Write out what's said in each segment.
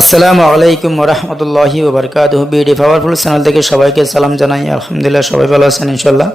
আসসালামু আলাইকুম রহমতুল্লাহি ওবরকাত বিডি পাওয়ারফুল চ্যানেল থেকে সবাইকে সালাম জানাই, আলহামদুলিল্লাহ সবাই ভালো আছেন ইনশাল্লাহ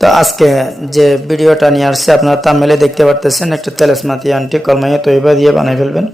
তো আজকে যে ভিডিওটা নিয়ে আসছে, আপনারা তামিলে দেখতে পারতেছেন, একটা তেলেসমাতি আনটি কলমাইয়া তৈবা দিয়ে বানিয়ে ফেলবেন।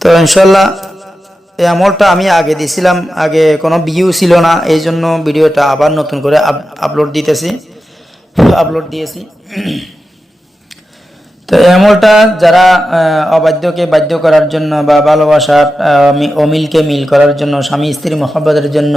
তো ইনশাল্লাহ এই আমলটা আমি আগে দিছিলাম, আগে কোনো ভিউ ছিল না, এই জন্য ভিডিওটা আবার নতুন করে আপলোড দিতেছি। আপলোড দিয়েছি। তো এই আমলটা যারা অবাধ্যকে বাধ্য করার জন্য বা ভালোবাসার অমিলকে মিল করার জন্য, স্বামী, স্ত্রী মহব্বতের জন্য,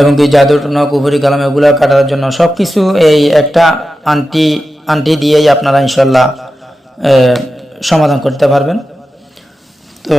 এবং কি জাদুটনা, কুফুরি কালাম, এগুলো কাটার জন্য সব কিছু এই একটা আন্টি আন্টি দিয়েই আপনারা ইনশাল্লাহ সমাধান করতে পারবেন। তো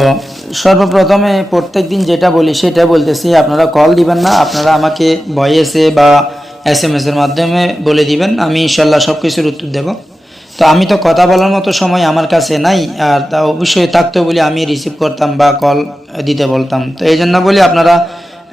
সর্বপ্রথমে প্রত্যেক দিন যেটা বলি, সেটা বলতেছি, আপনারা কল দিবেন না, আপনারা আমাকে ভয়েসে বা এস এম এস এর মাধ্যমে বলে দিবেন, আমি ইনশাল্লাহ সব কিছুর উত্তর দেব। তো আমি তো কথা বলার মতো সময় আমার কাছে নাই, আর তা অবশ্যই থাকতো বলে আমি রিসিভ করতাম বা কল দিতে বলতাম। তো এই জন্য বলি আপনারা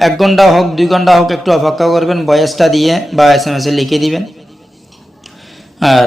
এক ঘণ্টা হোক, দুই ঘণ্টা হোক একটু অপেক্ষা করবেন বয়সটা দিয়ে বা এস এম এস লিখে দিবেন। আর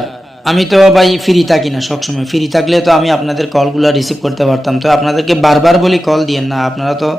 আমি তো ভাই ফ্রি থাকি না সবসময়। ফ্রি থাকলে তো আমি আপনাদের কলগুলো রিসিভ করতে পারতাম। তো আপনাদেরকে বারবার বলি কল দিয়েন না, আপনারা তো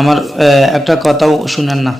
আমার একটা কথাও শুনেন না।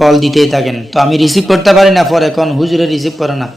কল দিতেই থাকেন। তো আমি রিসিভ করতে পারি না পর এখন হুজুরে রিসিভ করে না।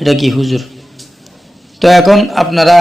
এটা কি হুজুর? তো এখন আপনারা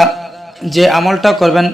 যে আমলটা করবেন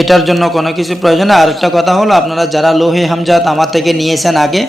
এটার জন্য কোনো কিছু প্রয়োজন আর একটা কথা হলো, আপনারা যারা লোহে হামজাত আমার থেকে নিয়েছেন আগে,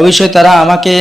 অবশ্যই তারা আমাকে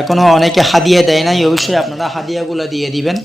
এখনও অনেকে হাদিয়া দেয় নাই, অবশ্যই আপনারা হাদিয়াগুলো দিয়ে দিবেন।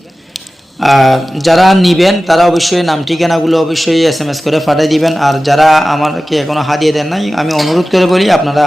আর যারা নিবেন, তারা অবশ্যই নাম ঠিকানাগুলো অবশ্যই এস এম এস করে পাঠিয়ে দিবেন। আর যারা আমাকে এখনও হাদিয়া দেন নাই, আমি অনুরোধ করে বলি, আপনারা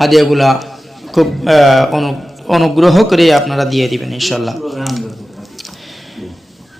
হাদিয়াগুলা খুব অনুগ্রহ করে আপনারা দিয়ে দিবেন ইনশাল্লাহ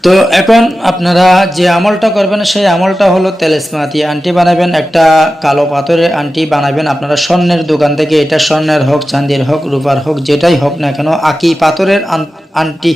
তো এখন আপনারা যে আমলটা করবেন, সেই আমলটা হলো তেলেসমাতি। আন্টি বানাবেন একটা কালো পাথরের আন্টি বানাবেন আপনারা স্বর্ণের দোকান থেকে। এটা স্বর্ণের হোক, চাঁদির হোক, রূপার হোক, যেটাই হোক না কেন, আকি পাথরের আন- আন্টি।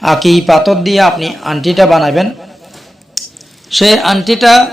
আকি পাথর দিয়ে আপনি আন্টিটা বানাবেন। সেই আন্টিটা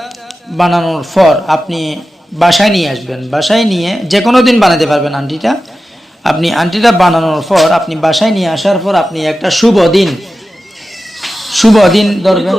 বানানোর পর আপনি বাসায় নিয়ে আসবেন। বাসায় নিয়ে যে কোনো দিন বানাতে পারবেন আন্টিটা। আপনি আন্টিটা বানানোর পর আপনি বাসায় নিয়ে আসার পর আপনি একটা শুভ দিন শুভ দিন ধরবেন।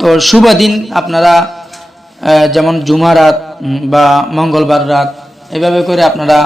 তো। শুভ দিন আপনারা যেমন জুমা রাত বা মঙ্গলবার রাত এভাবে করে আপনারা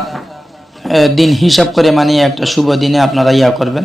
দিন হিসাব করে মানে একটা শুভ দিনে আপনারা ইয়া করবেন।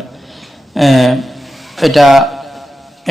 এটা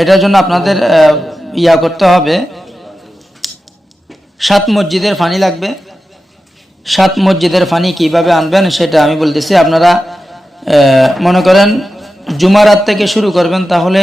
এটার জন্য আপনাদের ইয়া করতে হবে। সাত মসজিদের ফানি লাগবে। সাত মসজিদের ফানি কীভাবে আনবেন সেটা আমি বলতেছি। আপনারা মনে করেন জুমারাত থেকে শুরু করবেন, তাহলে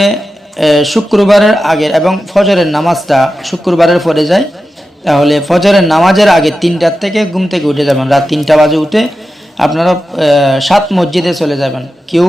শুক্রবারের আগে এবং ফজরের নামাজটা শুক্রবারের পরে যায়। তাহলে ফজরের নামাজের আগে তিনটার থেকে ঘুম থেকে উঠে যাবেন, রাত তিনটা বাজে উঠে আপনারা সাত মসজিদে চলে যাবেন। কেউ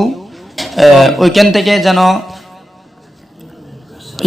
ওইখান থেকে যেন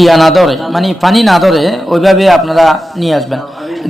ইয়া না ধরে মানে পানি না ধরে, ওইভাবে আপনারা নিয়ে আসবেন।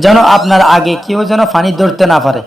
যেন আপনার আগে কেউ যেন পানি ধরতে না পারে।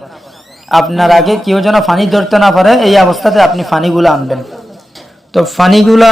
আপনার আগে কেউ যেন পানি ধরতে না পারে, এই অবস্থাতে আপনি পানিগুলো আনবেন। তো ফানিগুলা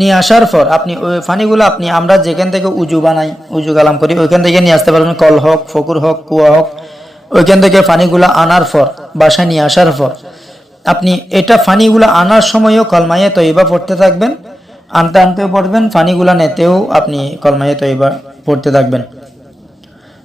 নিয়ে আসার পর আপনি ওই পানিগুলো আপনি আমরা যেখান থেকে উজু বানাই, উজু কালাম করি, ওইখান থেকে নিয়ে আসতে পারবেন কল হোক, ফকুর হোক, কুয়া হোক। ওইখান থেকে পানিগুলো আনার পর, বাসায় নিয়ে আসার পর, আপনি এটা পানিগুলো আনার সময়ও কলমাইয়ে তৈবা পড়তে থাকবেন। আনতে আনতেও পড়বেন পানিগুলো নেতেও আপনি কলমাইয়ে তৈবা পড়তে থাকবেন।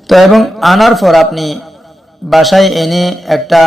তো এবং আনার পর আপনি বাসায় এনে একটা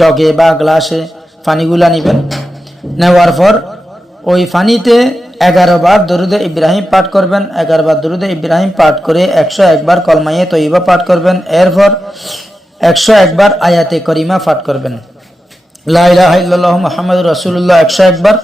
জগে বা গ্লাসে পানিগুলা নেবেন। নেওয়ার পর ওই পানিতে এগারো বার দরুদে ইব্রাহিম পাঠ করবেন, এগারো বার দরুদে ইব্রাহিম পাঠ করে একশো একবার কলমাইয়ে তৈবা পাঠ করবেন, এরপর একশো একবার আয়াতে করিমা পাঠ করবেন। লাহ মোহাম্মদ রসুল্লাহ একশো একবার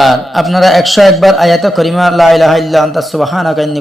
আর আপনারা একশো একবার আয়াতে করিমা লাহ আন্তা সুবাহান আকাইন্নি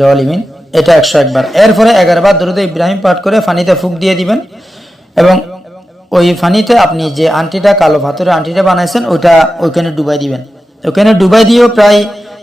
জওয়ালিমিন এটা একশো একবার এরপরে এগারো বার দরুদে ইব্রাহিম পাঠ করে ফানিতে ফুক দিয়ে দিবেন এবং ওই ফানিতে আপনি যে আন্টিটা কালো ভাতরের আন্টিটা বানাইছেন, ওইটা ওইখানে ডুবাই দিবেন। ওখানে ডুবাই দিয়েও প্রায়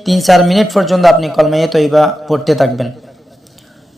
তিন চার মিনিট পর্যন্ত আপনি কলমাইয়ে তৈবা পড়তে থাকবেন।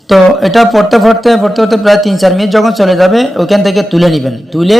তো এটা পড়তে পড়তে পড়তে পড়তে প্রায় তিন চার মিনিট যখন চলে যাবে, ওইখান থেকে তুলে নেবেন। তুলে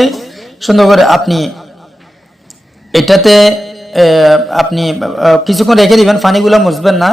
সুন্দর করে আপনি এটাতে আপনি কিছুক্ষণ রেখে দিবেন পানিগুলো মুছবেন না।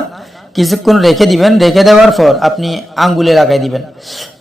কিছুক্ষণ রেখে দিবেন, রেখে দেওয়ার পর আপনি আঙ্গুলে লাগাই দিবেন।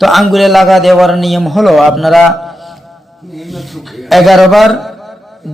তো আঙ্গুলে লাগা দেওয়ার নিয়ম হলো, আপনারা এগারো বার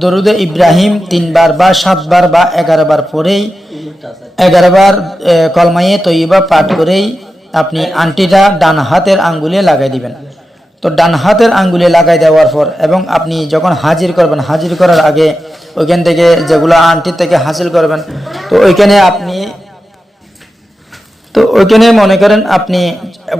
দরুদে ইব্রাহিম, তিনবার বা সাতবার বা এগারো বার পরেই এগারো বার কলমাইয়ে তৈবা পাঠ করেই আপনি আংটিটা ডান হাতের আঙ্গুলে লাগাই দিবেন। তো ডান হাতের আঙ্গুলে লাগাই দেওয়ার পর এবং আপনি যখন হাজির করবেন, হাজির করার আগে ওইখান থেকে যেগুলো আংটির থেকে হাসিল করবেন, তো ওইখানে আপনি, তো ওইখানে মনে করেন আপনি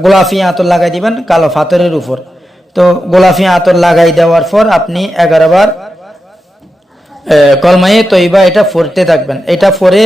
গোলাপি আতর লাগাই দিবেন কালো ফাতরের উপর। তো গোলাপি আতর লাগাই দেওয়ার পর আপনি এগারো বার কলমায়ে তৈবা এটা ফরতে থাকবেন। এটা ফরে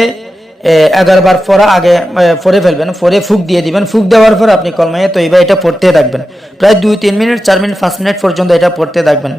এগারো বার ফরা আগে ফরে ফেলবেন ফরে ফুক দিয়ে দিবেন। ফুক দেওয়ার পর আপনি কলমায়ে তৈবা এটা পড়তে থাকবেন। প্রায় দুই তিন মিনিট চার মিনিট পাঁচ মিনিট পর্যন্ত এটা পড়তে থাকবেন।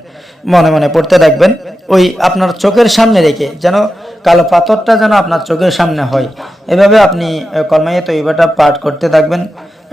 মনে মনে পড়তে থাকবেন। ওই আপনার চোখের সামনে রেখে যেন কালো পাথরটা যেন আপনার চোখের সামনে হয়। এভাবে আপনি এ, কলমায়ে তৈবাটা পাঠ করতে থাকবেন।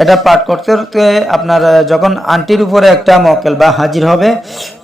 এটা পাঠ করতে করতে আপনার যখন আন্টির উপরে একটা মক্কেল বা হাজির হবে,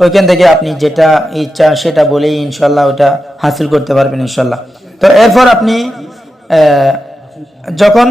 ওইখান থেকে আপনি যেটা ইচ্ছা সেটা বলেই ইনশাল্লাহ ওটা হাসিল করতে পারবেন ইনশাল্লাহ। তো এরপর আপনি যখন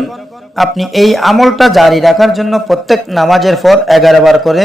আপনি এই আমলটা জারি রাখার জন্য প্রত্যেক নামাজের পর এগারো বার করে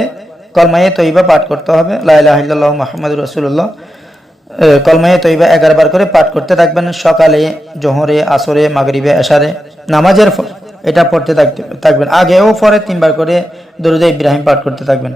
কলমায়ে তৈবা পাঠ করতে হবে। লাইলাহ মাহমুদ রসুল্লাহ কলমায়ে তৈবা এগারো বার করে পাঠ করতে থাকবেন সকালে, জোহরে, আসরে, মাগরিবে, এশারে। নামাজের পর এটা পড়তে থাকবেন। আগেও পরে তিনবার করে দরুদ ইব্রাহিম পাঠ করতে থাকবেন।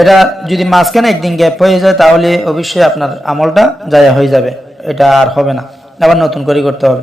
এটা যদি মাঝখানে একদিন গ্যাপ হয়ে যায়, তাহলে অবশ্যই আপনার আমলটা জায়া হয়ে যাবে। এটা আর হবে না। আবার নতুন করে করতে হবে।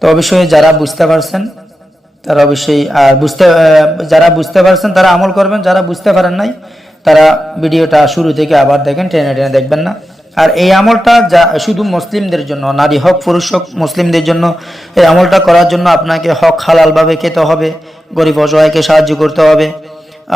তো অবশ্যই যারা বুঝতে পারছেন, তারা অবশ্যই, আর বুঝতে যারা বুঝতে পারছেন, তারা আমল করবেন। যারা বুঝতে পারেন নাই, তারা ভিডিওটা শুরু থেকে আবার দেখেন, টেনে টেনে দেখবেন না। আর এই আমলটা যা, শুধু মুসলিমদের জন্য, নারী হক, পুরুষ হোক, মুসলিমদের জন্য, এই আমলটা করার জন্য আপনাকে হক হালালভাবে খেতে হবে, গরিব অসহায়কে সাহায্য করতে হবে।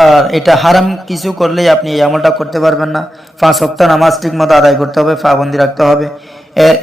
আর এটা হারাম কিছু করলেই আপনি এই আমলটা করতে পারবেন না। পাঁচ সপ্তাহ নামাজ ঠিক মতো আদায় করতে হবে পাবন্দি রাখতে হবে।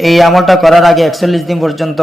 এই আমলটা করার আগে একচল্লিশ দিন পর্যন্ত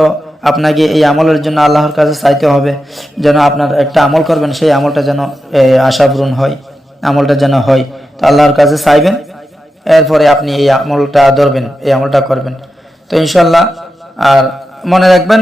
আপনাকে এই আমলের জন্য আল্লাহর কাছে চাইতে হবে, যেন আপনার একটা আমল করবেন, সেই আমলটা যেন আশা পূরণ হয়, আমলটা যেন হয়। তো আল্লাহর কাছে চাইবেন এরপরে আপনি এই আমলটা ধরবেন, এই আমলটা করবেন। তো ইনশাল্লাহ আর মনে রাখবেন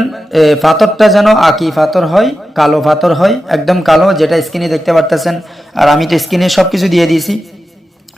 পাথরটা যেন আকি পাথর হয়, কালো পাথর হয়, একদম কালো, যেটা স্ক্রিনে দেখতে পারতেছেন। আর আমি তো স্ক্রিনে সব কিছু দিয়ে দিয়েছি।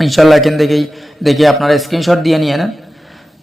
ইনশাল্লাহ এখান থেকেই দেখি আপনারা স্ক্রিনশট দিয়ে নিয়ে নেন।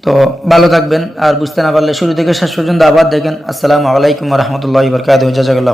তো ভালো থাকবেন, আর বুঝতে না পারলে শুরু থেকে শেষ পর্যন্ত আবার দেখেন। আসসালামু আলাইকুম রহমতুল্লাহ বরকাত জাজাকাল্লাহ।